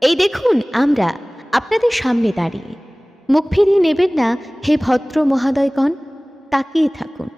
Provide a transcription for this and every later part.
এই দেখুন, আমরা আপনাদের সামনে দাঁড়িয়ে। মুখ ফিরিয়ে নেবেন না, হে ভদ্র মহাদয়গণ? তাকিয়ে থাকুন।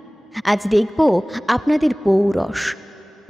আজ দেখব আপনাদের পৌরস।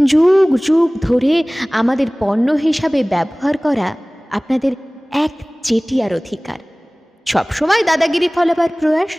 যুগ যুগ ধরে আমাদের পণ্য হিসাবে ব্যবহার করা আপনাদের এক চেটিয়ার অধিকার। সবসময় দাদাগিরি ফলাবার প্রয়াস।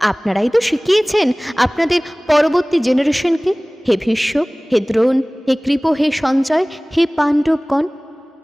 আপনারাই তো শিখিয়েছেন আপনাদের পরবর্তী জেনারেশনকে। হে ভীষ্ম, হে দ্রোণ, হে কৃপ, হে সঞ্চয় হে পাণ্ডবগণ।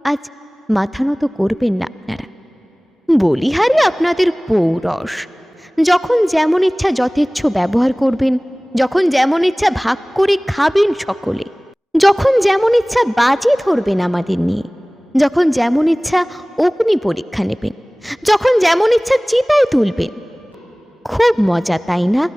আজ মাথা নত করবেন না আপনারা। বলিহারি আপনাদের পৌরস, যখন যেমন ইচ্ছা যথেচ্ছ ব্যবহার করবেন, যখন যেমন ইচ্ছা ভাগ করে খাবেন সকলে, যখন যেমন ইচ্ছা বাজি ধরবেন আমাদের নিয়ে, যখন যেমন ইচ্ছা অগ্নি পরীক্ষা নেবেন, যখন যেমন ইচ্ছা চিতায় তুলবেন। খুব মজা, তাই না?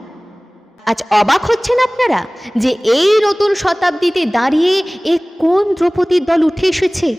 আজ অবাক হচ্ছেন আপনারা যে এই নতুন শতাব্দীতে দাঁড়িয়ে এ কোন দ্রৌপদীর দল উঠে এসেছে?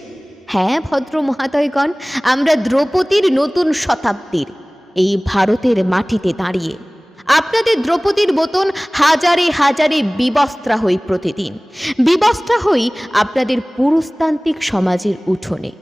হ্যাঁ ভদ্র মহাদয়গণ, আমরা দ্রৌপদীর নতুন শতাব্দীর, এই ভারতের মাটিতে দাঁড়িয়ে। আপনাদের দ্রৌপদীর মতন হাজারে হাজারে বিবস্ত্রা হই প্রতিদিন। বিবস্ত্রা হই আপনাদের পুরুষতান্ত্রিক সমাজের উঠোনে।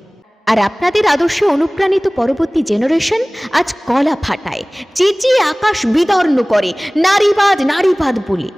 আর আপনাদের আদর্শে অনুপ্রাণিত পরবর্তী জেনারেশন আজ কলা ফাটায়, চেঁচিয়ে আকাশ বিদর্ণ করে, নারীবাদ নারীবাদ বলে।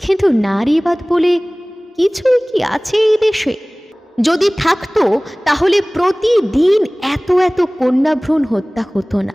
কিন্তু নারীবাদ বলে কিছুই কি আছে এই দেশে? যদি থাকতো, তাহলে প্রতিদিন এত এত কন্যাভ্রূণ হত্যা হতো না।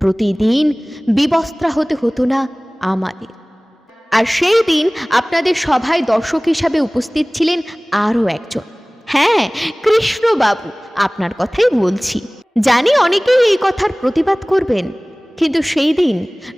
প্রতিদিন বিবস্ত্রা হতে হতো না আমাদের। আর সেই দিন আপনাদের সভায় দর্শক হিসাবে উপস্থিত ছিলেন আরও একজন। হ্যাঁ কৃষ্ণবাবু, আপনার কথাই বলছি। জানি অনেকেই এই কথার প্রতিবাদ করবেন, কিন্তু সেই দিন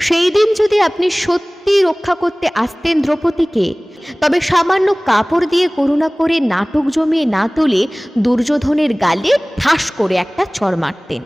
সেই দিন যদি আপনি সত্যি রক্ষা করতে আসতেন দ্রৌপদীকে। তবে সামান্য কাপড় দিয়ে করুণা করে নাটক জমিয়ে না তুলে দুর্যোধনের গালে ঠাস করে একটা চর মারতেন।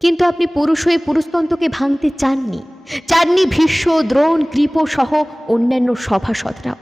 কিন্তু আপনি পুরুষ হয়ে পুরুষতন্ত্রকে ভাঙতে চাননি। চাননি ভীষ্ম, দ্রোণ, কৃপ সহ অন্যান্য সভাসদরাও।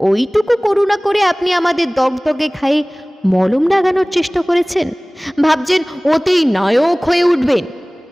ওইটুকু করুণা করে আপনি আমাদের দগদগে খায়ে মলম লাগানোর চেষ্টা করেছেন। ভাবছেন ওতেই নায়ক হয়ে উঠবেন।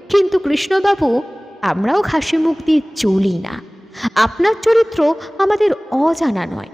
কিন্তু কৃষ্ণবাবু, আমরাও হাসি মুখ দিয়ে চলি না। আপনার চরিত্র আমাদের অজানা নয়।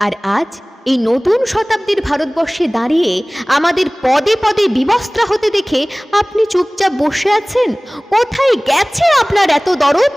আর আজ এই নতুন শতাব্দীর ভারতবর্ষে দাঁড়িয়ে আমাদের পদে পদে বিবস্ত্রা হতে দেখে আপনি চুপচাপ বসে আছেন? কোথায় গেছে আপনার এত দরদ?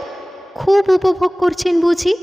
খুব উপভোগ করছেন বুঝি?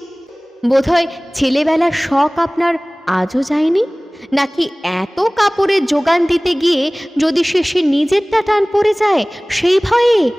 বোধহয় ছেলেবেলার শখ আপনার আজও যায়নি? নাকি এত কাপড়ের যোগান দিতে গিয়ে যদি শেষে নিজেরটা টান পড়ে যায়, সেই ভয়ে?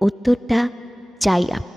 উত্তরটা চাই আপনার